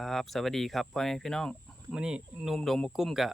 ครับ สวัสดีครับพ่อแม่พี่น้องมื้อนี้นุ่มโดงบกุ้มกะ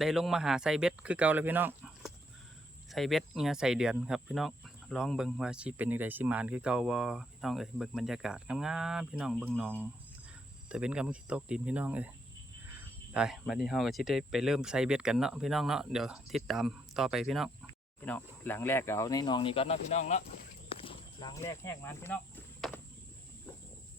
ได้ลงมาหาไซเบ็ดคือเก่าแล้วพี่น้องไซเบ็ดเนี่ยใส่เดือนครับพี่น้องลองเบิ่งว่าสิเป็นจังไดสิมานคือเก่าบ่พี่น้องเอ้ยเบิ่งบรรยากาศงามๆพี่น้องเบิ่งนองแต่เป็นกำลังสิตกดินพี่น้องเอ้ยไปบัดนี้เฮาก็สิได้ไปเริ่มใส่เบ็ดกันเนาะพี่น้องเนาะเดี๋ยวติดตามต่อไปพี่น้องพี่น้องหลังแรกก็เอาในนองนี้ก่อนเนาะพี่น้องเนาะหลังแรกแหกมันพี่น้อง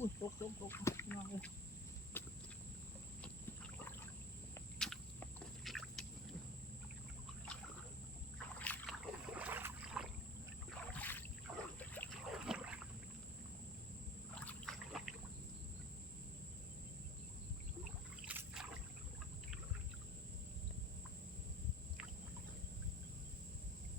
อู้ยตกตกตก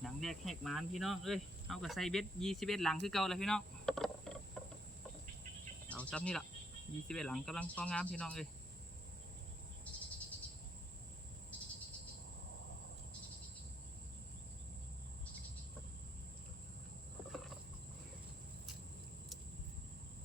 พี่น้องเอ้ยหลังแรกแหกมันพี่น้องเอ้ยเอากับใส่เบ็ดยี่สิบเอ็ดหลังคือเก่าเลยพี่น้องเอาซ้ำนี่ละยี่สิบเอ็ดหลังกำลังพองามพี่น้องเอ้ย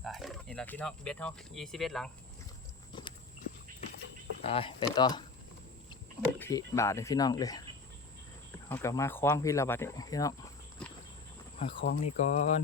ไปนี่แหละพี่น้องเบ็ดเท่ายี่สิบเอ็ดหลังไปไปต่อพี่บาทเลยพี่น้องเลย เอากลับมาคล้องพี่ระบาดนี่พี่น้องมาคล้องนี่ก่อน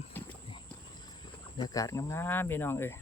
บรรยากาศงามๆพี่น้องเอ้ย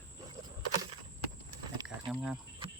บรรยากาศงามๆ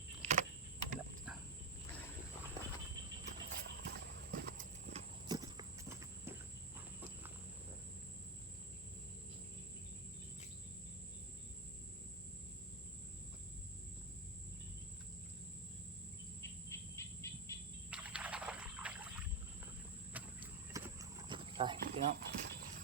ไปพี่น้อง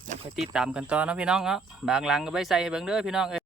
เดี๋ยวค่อยติดตามกันต่อนะพี่น้องเนาะบางหลังก็ไปใส่ให้เบิ่งเด้อพี่น้องเอ้ย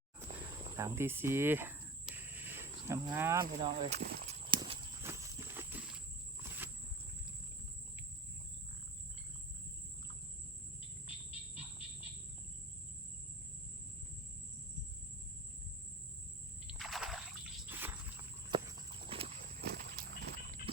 หลังที่สี่งามๆพี่น้องเอ้ย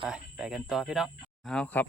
ไปไปกันต่อพี่น้องเอาครับ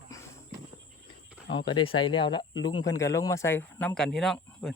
เอาก็ได้ใส่แล้วละลุงเพิ่นก็ลงมาใส่น้ำกันพี่น้องเพิ่น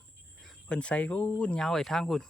เพิ่นใส่พูนยาวไอ้ทางพุ่น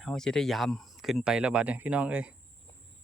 เอาจะได้ยามขึ้นไปแล้วบัดเนี่ยพี่น้องเอ้ย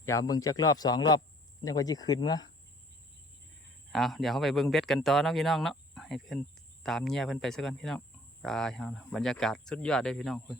ยามเบิ่งจักรอบสองรอบยังว่าจะขึ้นเมื่อเอาเดี๋ยวเขาไปเบิ่งเบ็ดกันต่อเนาะพี่น้องเนาะให้เพิ่อนตามแย่เพิ่อนไปซะก่อนพี่น้องไปเอาบรรยากาศสุดยอดเลยพี่น้องคุณ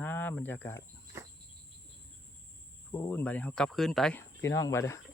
งามๆบรรยากาศพูนบัดนี้เขากลับคืนไปพี่น้องบัดเด้อเ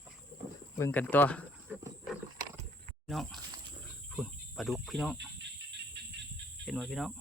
บิ่งกันตัวพี่น้องฝุ่นปลาดุกพี่น้องเห็นไหมพี่น้อง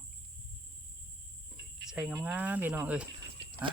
ใส่งามๆพี่น้องเอ้ยฮะ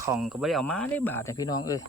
ของก็ไม่ได้เอามาได้บาทแต่พี่น้องเอ้ย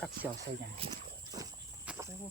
ตักเสียวใส่ยังโอ้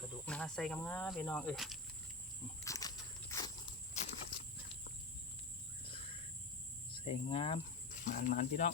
กระดูก หาใส่งามๆพี่น้องเอ้ยใส่งามหมานหมานๆพี่น้อง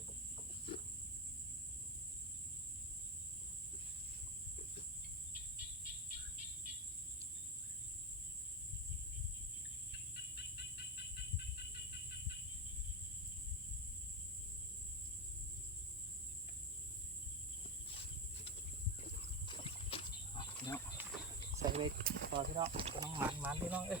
ใส่ไปต่อพี่น้องก็ต้องหมันหมันพี่น้องเอ้ย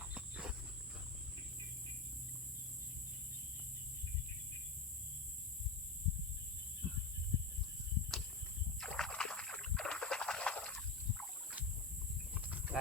ไป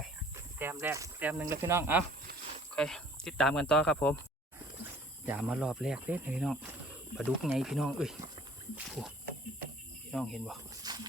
แต้มแรกแต้มหนึ่งแล้วพี่น้อง เอาโอเคติดตามกันต่อครับผม อย่ามารอบแรกเด้อพี่น้องปลาดุกไงพี่น้องเอ้ยโอ้พี่น้องเห็นบ่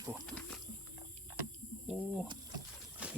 โอ้โอ้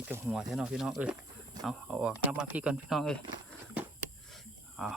มีแต่หัวแท้เนาะพี่น้องเอ้ยเอาเอาออกยับมาพี่ก่อนพี่น้องเอ้ยเอา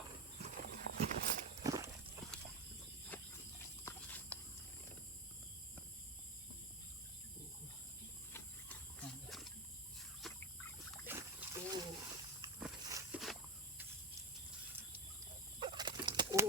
โอ้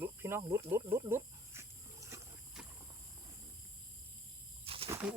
ลุดพี่น้องลุดลุดลุดลุดโอ้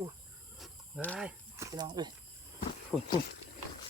เฮ้ยพี่น้อง เอ้ยปุ่นปุ่น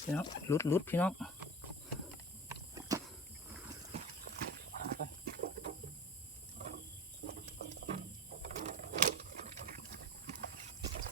พี่น้อง ลุดลุดพี่น้อง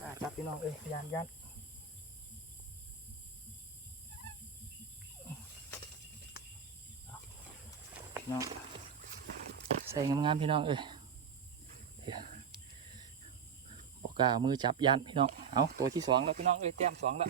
อ่าครับพี่น้องเอ้ยยานยานพี่น้องใส่งามๆพี่น้องเอ้ยเดี๋ยวบอกกล้ามือจับยันพี่น้อง เอาตัวที่สองแล้วพี่น้องเอ้ยแต้มสองแล้ว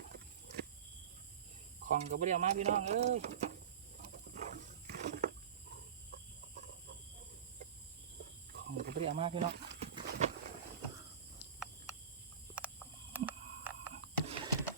ของกับเรียวมาพี่น้องเอ้ยของกับเรียวมาพี่น้อง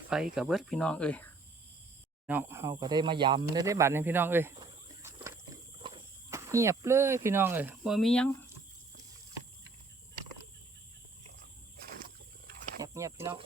ไฟกับเบิดพี่น้องเอ้ยน้องเฮาก็ได้มายำได้ได้บัตรนี่พี่น้องเอ้ยเงียบเลยพี่น้องเอ้ยบ่มียังเงียบเงียบพี่น้อง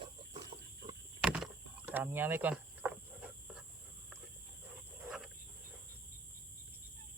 ตามเงียไว้ก่อน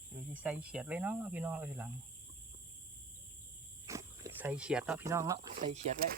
เดี๋ยวสิ ใส่เฉียดไว้เนาะพี่น้องเอ้ยหลัง ใส่เฉียดเนาะพี่น้องเนาะใส่เฉียดไว้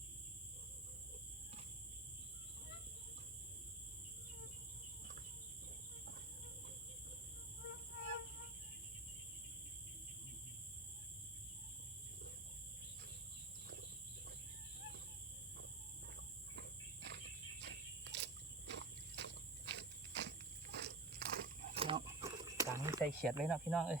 เฉียดเลยนะพี่น้องเอ้ย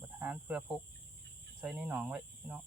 บัดหานเพื่อพกใส่ในหนองไว้พี่น้อง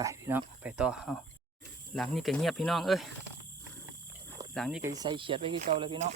ไปพี่น้องไปต่อเอาหลังนี่ก็เงียบพี่น้องเอ้ยหลังนี่ก็ใส่เฉียดไว้คือเก่าเลยพี่น้อง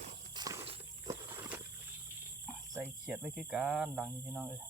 ใส่เฉียดไว้คือกันหลังนี่พี่น้องเอ้ย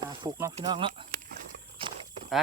อ่าปลูกเนาะพี่น้องเนาะไป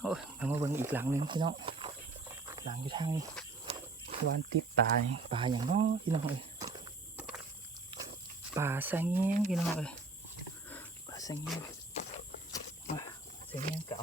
โอ้ยมาเบิ่งอีกหลังหนึงพี่น้อง หลังอยู่ทางนี้วานติดปลานี่ปลาอย่างน้อพี่น้องเอ้ยปลาสะเงียงพี่น้องเอ้ยปลาสะเงียงมาสะเงียงเก่า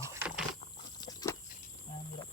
มานี่ละ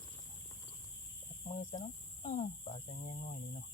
ทักมือซะเนาะอ้าวปลาสะเงียงน้อยนี่เนาะ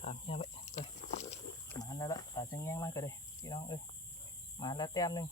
ถามเฮียไปไปมาแล้วละปลาสะเงียงมากก็เลยพี่น้องเอ้ยมาแล้วแต้มหนึ่ง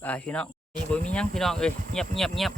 ไปพี่น้องนี่บ่มีหยังพี่น้องเอ้ยเงียบเงียบเงียบ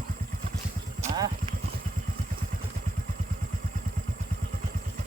มา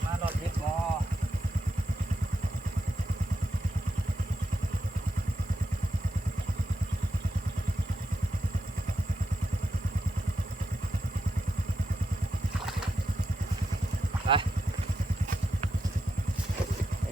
มารอดดิบงอ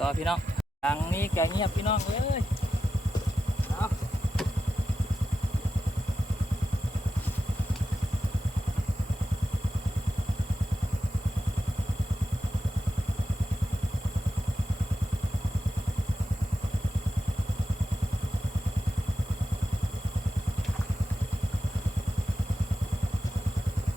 ต่อ พี่น้องทางนี้ก็เงียบพี่น้องเอ้ย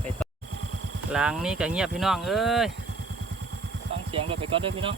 ไปต่อหลังนี้ก็เงียบพี่น้องเอ้ย เสียงเราไปก่อนเด้วยพี่น้อง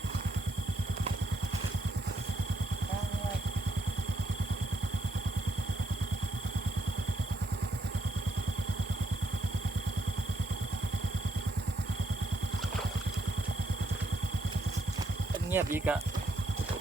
เงียบอีกอะ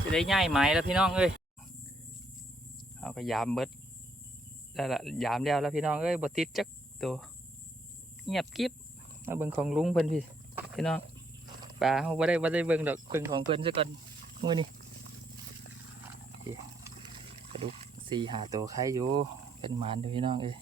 จะได้ง่ายไหมแล้วพี่น้องเอ้ยเอาก็ยามเบิดได้ละยามแล้วแล้วพี่น้องเอ้ยบติดจักตัวเงียบกิ๊บมาเบิ่งของลุงเพิ่นพี่พี่น้อง ปลาเขาบ่ได้บ่ได้เบิ่งดอกเบิ่งของเพิ่นซะก่อนมื้อนี้นี่กระดูกสี่หาตัวใครอยู่เป็นหมานเด้อพี่น้องเอ้ย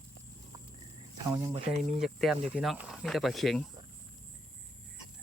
เขายังบ่ได้มีจักแต้มอยู่พี่น้องมีแต่ปลาเข็ง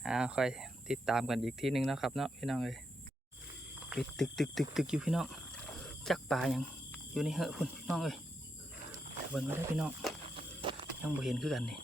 อ่าค่อยติดตามกันอีกทีหนึงนะครับเนาะพี่น้องเอ้ปิดตึกตึกตึกตึกอยู่พี่น้องจักปลาอยังอยู่ในเหอะพุ่นพี่น้องเอ้ยแต่เบิ่งไม่ได้พี่น้องยังบ่เห็นคือกันนี่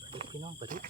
ปลาดุกพี่น้องปลาดุก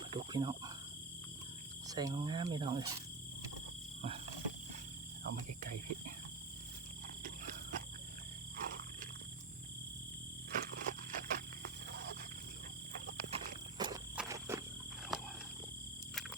ปลาดุก พี่น้องใส่งามพี่น้องเอ้ยมาเอามาไกลๆพี่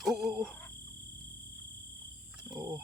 โอ้โอ้โอ้โอ้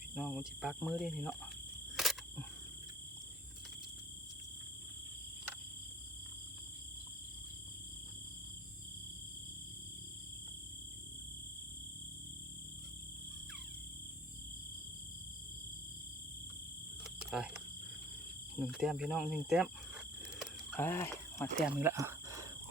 พี่น้องมันจะปักมือด้นี่เนาะ ไปหนึ่งแต้มพี่น้องหนึ่งแต้มไปมาแต้มหนึงละอะ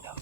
เดี๋ยว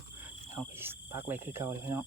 เอาไปพักไว้คือเก่าเลยพี่น้อง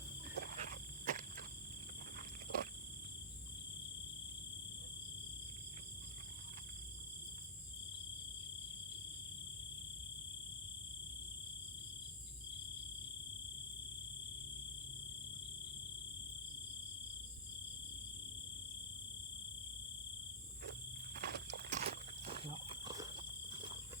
เสียบแล้วพี่น้องเอ้ยเสร็จแล้วเสียบเสร็จแล้วเอาเลยดิเสียบเลยที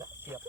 ละอะ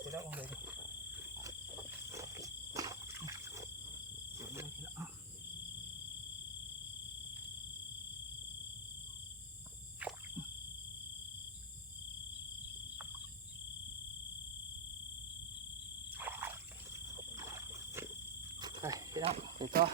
ไปพี่น้องเดี๋ยวต่อ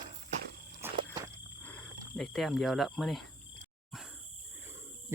ได้แต้มเดียวแล้วมื่อนี้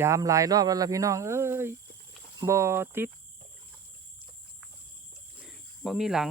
ยามหลายรอบแล้วล่ะพี่น้อง เอ้ย บอติดบอมีหลัง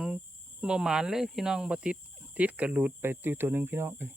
บอหมานเลยพี่น้องบอติดติดกระหลุดไปตัวตัวหนึ่งพี่น้องเอ้ย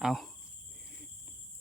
เอา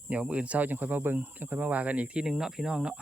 เดี๋ยวอื่นเศร้าจังค่อยมาเบิงจังค่อยมาว่ากันอีกที่หนึ่งเนาะพี่น้องเนาะ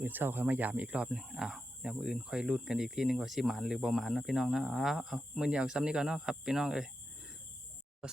อื่นเศร้าค่อยมายามอีกรอบหนึ่งเอาเดี๋ยวอื่นค่อยรุดกันอีกที่หนึ่งว่าสิหมานหรือบอหมานนะพี่น้องนะเอาเอามือเดียวซ้ำนี้ก่อนเนาะครับพี่น้องเอ้ย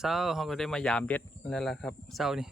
เศร้าเขาก็ได้มายามเบ็ดแล้วล่ะครับเศร้านี่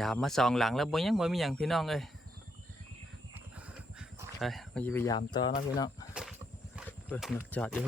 ยามมาสองหลังแล้วบ่ยังบ่มีหยังพี่น้องเอ้ย ไปมาพยายามต่อนะพี่น้องเปิดนกจอดอยู่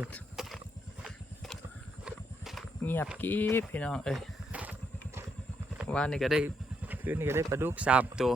เงียบกิ๊บพี่น้องเอ้ยว่านี่ก็ได้คืนนี้ก็ได้ปลาดุกสามตัว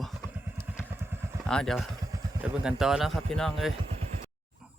อ่าเดี๋ยวเดี๋ยวเบิ่งกันต่อนะครับพี่น้องเอ้ย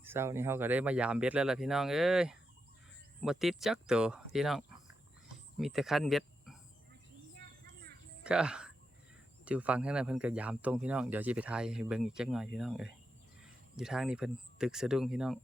เช้านี้เขาก็ได้มายามเบ็ดแล้วล่ะพี่น้องเอ้ยบ่ติดจักตัวพี่น้องมีแต่คันเบ็ดก็อยู่ฟังทางนั้นเพิ่นก็ยามตรงพี่น้องเดี๋ยวสิไปถ่ายเบิ่งอีกจักหน่อยพี่น้องเอ้ย อยู่ทางนี้เพิ่นตึกสะดุ้งพี่น้อง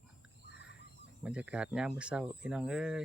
บรรยากาศยามมื้อเช้าพี่น้องเอ้ย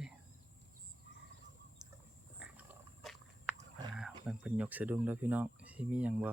อ่าเบิ่งเพิ่นยกสะดุ้งแล้วพี่น้องสิมีหยังบ่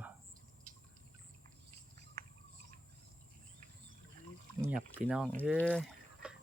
เงียบพี่น้องเอ้ย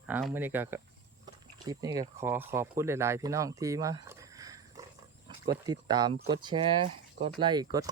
เอามื้อนี้ก็ก็คลิปนี้ก็ขอขอบคุณหลาย ๆ พี่น้องที่มากดติดตามกดแชร์กดไลค์กด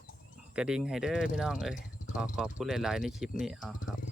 กระดิ่งให้เด้อพี่น้องเอ้ยขอขอบคุณหลาย ๆ ในคลิปนี้เอาครับ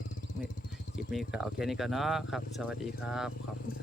คลิปนี้ก็เอาแค่นี้ก่อนเนาะครับ สวัสดีครับ ขอบคุณครับ